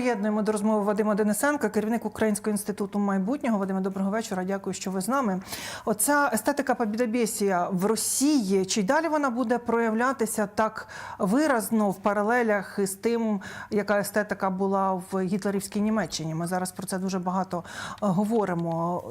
приєднуємо до розмови Вадима Денисенка, керівник Українського інституту майбутнього. Вадиме, доброго вечора. Дякую, що ви з нами. Оця естетика побідобєсія в Росії. Чи далі вона буде проявлятися так виразно в паралелях із тим, яка естетика була в гітлерівській Німеччині? Ми зараз про це дуже багато е, говоримо.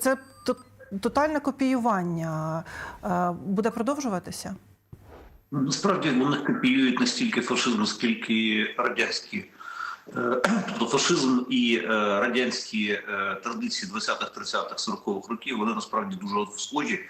Це тотальне копіювання е, буде продовжуватися? Ну, Насправді вони копіюють настільки фашизм, скільки радянські. Е, Тобто фашизм і е, радянські е, традиції 20-х, 30-х, 40-х років вони насправді дуже схожі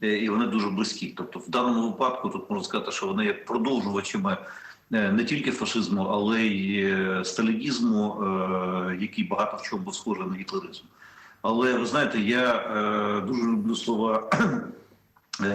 і вони дуже близькі. Тобто, в даному випадку тут можна сказати, що вони є продовжувачами не тільки фашизму, але й сталінізму, який багато в чому був схожий на гітлеризм. Але ви знаєте, я дуже люблю слова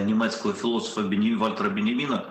німецького філософа Вальтера Беніміна,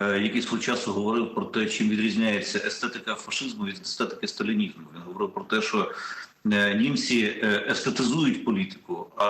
який свого часу говорив про те, чим відрізняється естетика фашизму від естетики сталінізму. Він говорив про те, що е, німці е, естетизують політику, а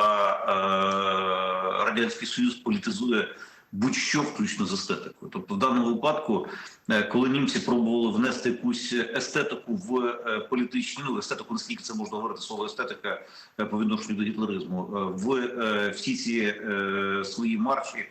е, радянський союз політизує. Будь-що включно з естетикою, тобто в даному випадку, е, коли німці пробували внести якусь естетику в е, політичні, ну естетику, наскільки це можна говорити слово естетика е, по відношенню до гітлеризму, е, в е, всі ці е, свої марші,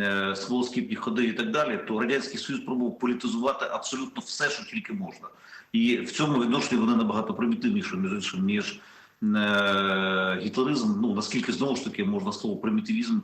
е, смолоскипні ходи і так далі, то радянський союз пробував політизувати абсолютно все, що тільки можна, і в цьому відношенні вони набагато примітивніші, між іншим, ніж е, гітлеризм. Ну наскільки знову ж таки можна слово примітивізм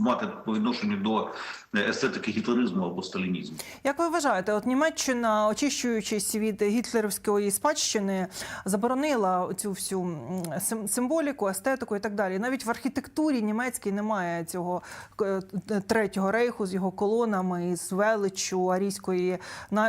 мати по відношенню до естетики гітлеризму або сталінізму. Як ви вважаєте, от Німеччина, очищуючись від гітлерівської спадщини, заборонила цю всю символіку, естетику і так далі. Навіть в архітектурі німецькій немає цього е, третього рейху з його колонами, з величчю арійської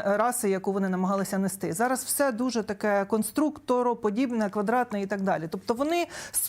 раси, яку вони намагалися нести. Зараз все дуже таке конструктороподібне, квадратне і так далі. Тобто вони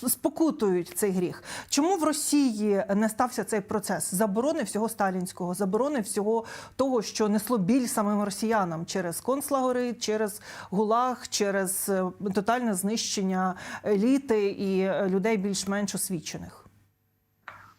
спокутують цей гріх. Чому в Росії не стався цей процес заборони всього сталінського, заборони всього того, що несло біль самим росіянам через концлагори, через гулаг, через е, тотальне знищення еліти і е, людей більш-менш освічених?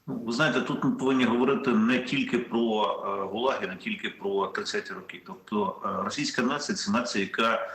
Ну, ви знаєте, тут ми повинні говорити не тільки про е, гулаги, не тільки про 30-ті роки. Тобто російська нація це нація, яка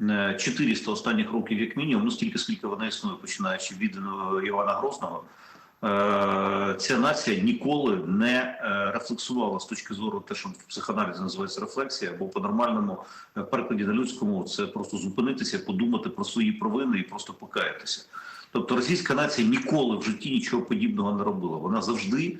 е, 400 останніх років, як мінімум, ну стільки скільки вона існує, починаючи від Івана Грозного. Е, Ця нація ніколи не е, рефлексувала з точки зору те, що в психоаналізі називається рефлексія, або по нормальному е, перекладі на людському це просто зупинитися, подумати про свої провини і просто покаятися. Тобто російська нація ніколи в житті нічого подібного не робила. Вона завжди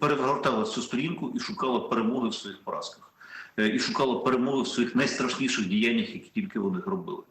перегортала цю сторінку і шукала перемоги в своїх поразках, і шукала перемоги в своїх найстрашніших діяннях, які тільки вони робили.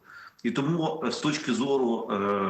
І тому з точки зору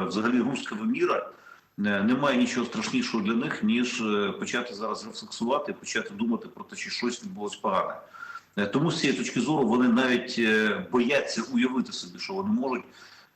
взагалі руського міра немає нічого страшнішого для них, ніж е, почати зараз рефлексувати, почати думати про те, чи щось відбулось погане. Е, Тому з цієї точки зору вони навіть е, бояться уявити собі, що вони можуть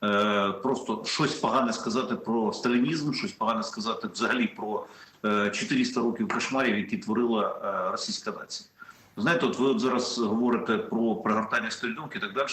е, просто щось погане сказати про сталінізм, щось погане сказати взагалі про е, 400 років кошмарів, які творила е, російська нація. Знаєте, от ви от зараз говорите про пригортання сторінок і так далі.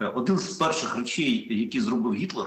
Е, Один з перших речей, які зробив Гітлер,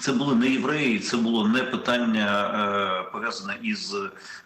це були не євреї, це було не питання е, пов'язане із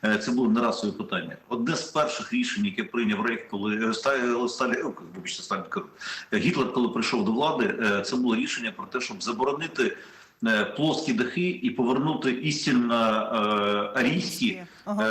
е, це було не расове питання. Одне з перших рішень, яке прийняв Рейх, коли е, е, вибачте, Сталін Гітлер, коли прийшов до влади, е, це було рішення про те, щоб заборонити е, плоскі дахи і повернути істинно е, арійські Ага.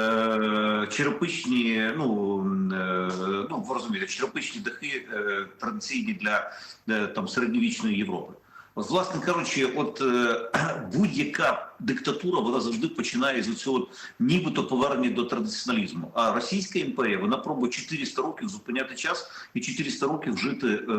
е, черепичні, ну, е, ну ви розумієте, черепичні дахи е, традиційні для е, там середньовічної Європи. От, власне кажучи, от е, будь-яка диктатура вона завжди починає з цього нібито повернення до традиціоналізму. А Російська імперія вона пробує 400 років зупиняти час і 400 років жити е,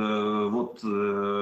от, е,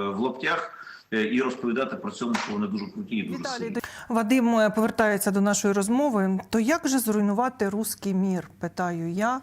в лаптях і розповідати про цьому, що вони дуже круті і дуже сильні. Вадим е, повертається до нашої розмови. То як же зруйнувати руський мір? Питаю я,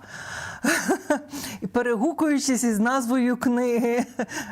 і перегукуючись із назвою книги,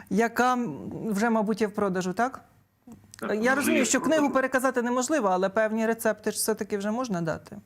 яка вже, мабуть, є в продажу, так? Так, я розумію, що книгу переказати неможливо, але певні рецепти ж все-таки вже можна дати.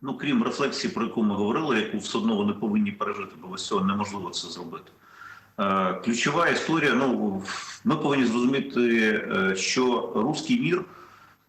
Ну, крім рефлексії, про яку ми говорили, яку все одно вони повинні пережити, бо без цього неможливо це зробити. Е, Ключова історія. Ну ми повинні зрозуміти, е, що руський мір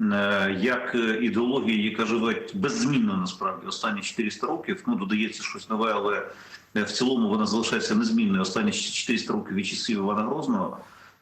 е, як ідеологія, яка живе беззмінно насправді останні 400 років. Ну додається щось нове, але в цілому вона залишається незмінною останні 400 років від часів Івана Грозного.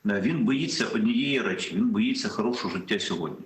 Він боїться однієї речі: він боїться хорошого життя сьогодні.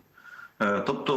Тобто,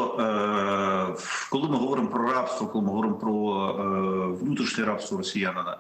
коли ми говоримо про рабство, коли ми говоримо про внутрішнє рабство росіянина,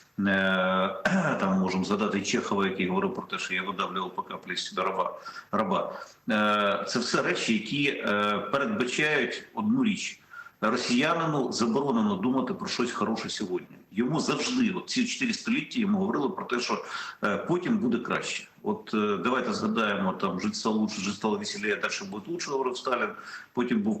там можемо згадати Чехова, який говорив про те, що я видавлював по каплі до раба. раба. Е, Це все речі, які е, передбачають одну річ. Росіянину заборонено думати про щось хороше сьогодні. Йому завжди, от ці чотири століття, йому говорили про те, що е, потім буде краще. От е, давайте згадаємо там жить стало лучше, жить стало веселіє, далі буде лучше, говорив Сталін. Потім був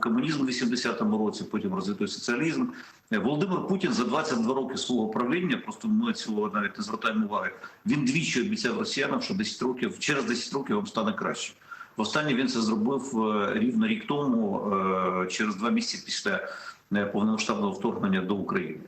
комунізм у 80-му році, потім розвитий соціалізм. Е, Володимир Путін за 22 роки свого правління, просто ми цього навіть не звертаємо уваги. Він двічі обіцяв росіянам, що 10 років через 10 років вам стане краще. Востаннє він це зробив е, рівно рік тому, е, через два місяці після е, повномасштабного вторгнення до України.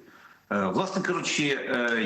Власне кажучи,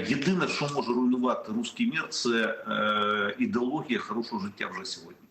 єдине, що може руйнувати руський мір, це ідеологія хорошого життя вже сьогодні.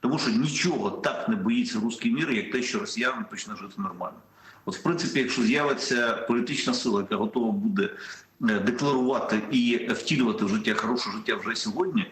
Тому що нічого так не боїться руський мір, як те, що росіянин почне жити нормально. От, в принципі, якщо з'явиться політична сила, яка готова буде декларувати і втілювати в життя хороше життя вже сьогодні,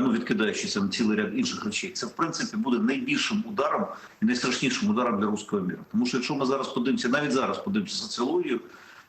ну відкидаючи там цілий ряд інших речей, це в принципі буде найбільшим ударом і найстрашнішим ударом для руського міра. Тому що якщо ми зараз подивимося, навіть зараз подивимося соціологію,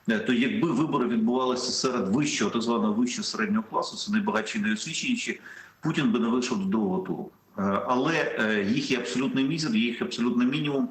е, то якби вибори відбувалися серед вищого, так званого вищого середнього класу, це найбагатші найосвіченіші, Путін би не вийшов до другого туру. Е, Але е, їх є абсолютний мізер, їх абсолютний мінімум.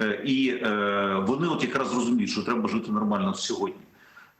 Е, І е, вони от якраз розуміють, що треба жити нормально сьогодні.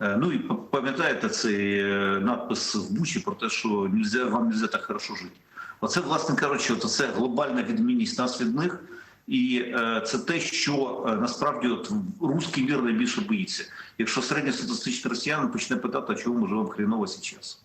Е, Ну і пам'ятаєте цей е, надпис в Бучі про те, що нельзя, вам нельзя так хорошо жити. Оце, власне кажучи, це глобальна відмінність нас від них. І е, це те, що насправді от руський мір найбільше боїться. Якщо середньостатистичний росіянин почне питати, чому ми живемо хріново зараз.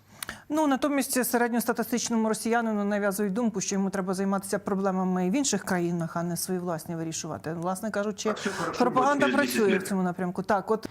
Ну натомість середньостатистичному росіянину нав'язують думку, що йому треба займатися проблемами в інших країнах, а не свої власні вирішувати. Власне кажучи, пропаганда працює в цьому напрямку. Так, от.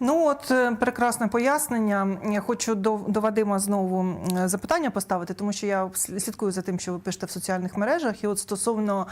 Ну от е, прекрасне пояснення. Я хочу до, до Вадима знову е, запитання поставити, тому що я слідкую за тим, що ви пишете в соціальних мережах. І от стосовно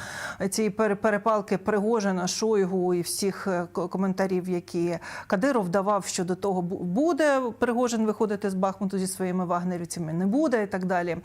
цієї пере- перепалки Пригожина, Шойгу і всіх е, коментарів, які Кадиров давав щодо того, буде Пригожин виходити з Бахмуту зі своїми вагнерівцями, не буде і так далі.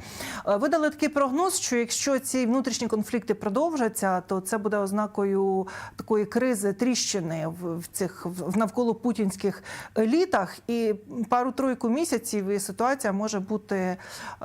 Е, Ви дали такий прогноз, що якщо ці внутрішні конфлікти продовжаться, то це буде ознакою такої кризи тріщини в цих в навколо путінських елітах, і пару-тройку місяців і ситуація може бути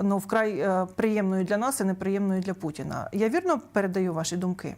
ну вкрай е, приємною для нас і неприємною для Путіна. Я вірно передаю ваші думки.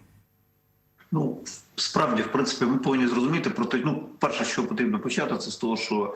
Ну справді, в принципі, ми повинні зрозуміти про те, ну, перше, що потрібно почати, це з того, що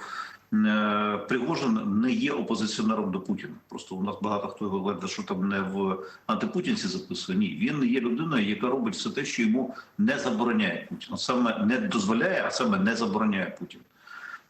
е, Пригожин не є опозиціонером до Путіна. Просто у нас багато хто говорить, що там не в антипутінці записує. Ні, він є людиною, яка робить все те, що йому не забороняє Путін. Саме не дозволяє, а саме не забороняє Путін.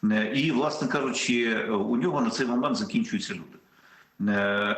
Е, І, власне кажучи, у нього на цей момент закінчуються люди. Е,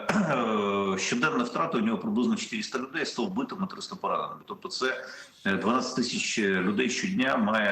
Щоденна втрата у нього приблизно 400 людей, 100 вбитими, 300 пораненими. Тобто це е, 12 тисяч людей щодня має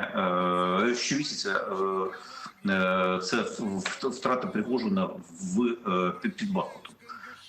е, щомісяця. е, е, Це втрата Пригожина в е, під, під Бахмутом.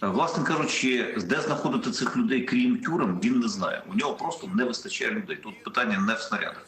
Е, Власне кажучи, де знаходити цих людей, крім тюрем, він не знає. У нього просто не вистачає людей. Тут питання не в снарядах.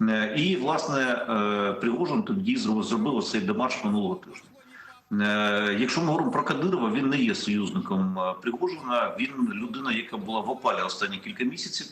Е, І власне е, Пригожин тоді зробив цей демарш минулого тижня. Е, Якщо ми говоримо про Кадирова, він не є союзником Пригожина. Він людина, яка була в опалі останні кілька місяців.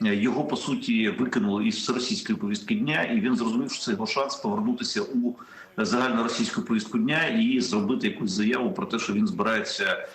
Його по суті викинули із всеросійської повістки дня, і він зрозумів, що це його шанс повернутися у загальноросійську повістку дня і зробити якусь заяву про те, що він збирається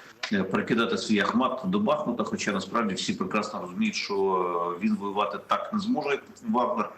перекидати свій Ахмат до Бахмута. Хоча насправді всі прекрасно розуміють, що він воювати так не зможе, як Вагнер,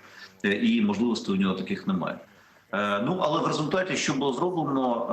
і можливостей у нього таких немає. Е, Ну але в результаті, що було зроблено,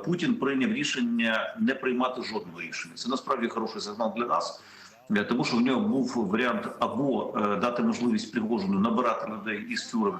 е, Путін прийняв рішення не приймати жодного рішення. Це насправді хороший сигнал для нас, е, тому що в нього був варіант або е, дати можливість Пригожину набирати людей із тюрем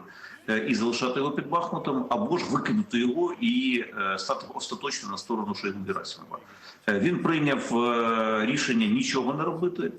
е, і залишати його під Бахмутом, або ж викинути його і е, стати остаточно на сторону Шойгу Герасимова. Е, Він прийняв е, рішення нічого не робити.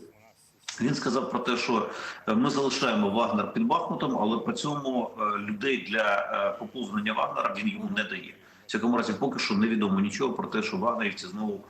Він сказав про те, що е, ми залишаємо Вагнер під Бахмутом, але при цьому е, людей для е, поповнення Вагнера він йому не дає. В цьому разі поки що невідомо нічого про те, що вагнерівці знову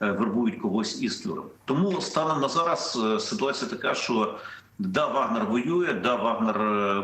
вербують когось із тюрем. Тому станом на зараз ситуація така, що да, Вагнер воює, да, Вагнер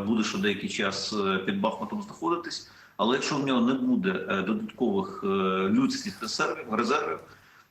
буде ще деякий час під Бахмутом знаходитись, Але якщо в нього не буде додаткових людських резервів, резервів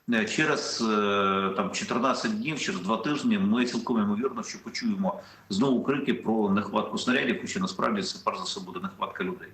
через е, там 14 днів, через два тижні, ми цілком ймовірно, що почуємо знову крики про нехватку снарядів, хоча насправді це перш за все буде нехватка людей.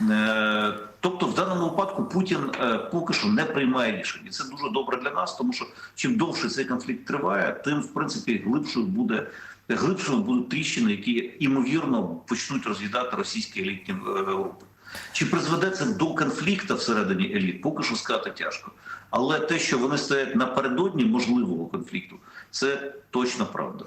Е, Тобто, в даному випадку Путін е, поки що не приймає рішень, і це дуже добре для нас, тому що чим довше цей конфлікт триває, тим в принципі глибшою буде глибшими будуть тріщини, які імовірно почнуть роз'їдати російські елітні е, групи. Чи призведе це до конфлікту всередині еліт? Поки що сказати тяжко. Але те, що вони стоять напередодні можливого конфлікту, це точно правда.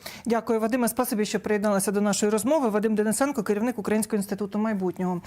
Дякую, Вадиме. Спасибі, що приєдналися до нашої розмови. Вадим Денисенко, керівник Українського інституту майбутнього.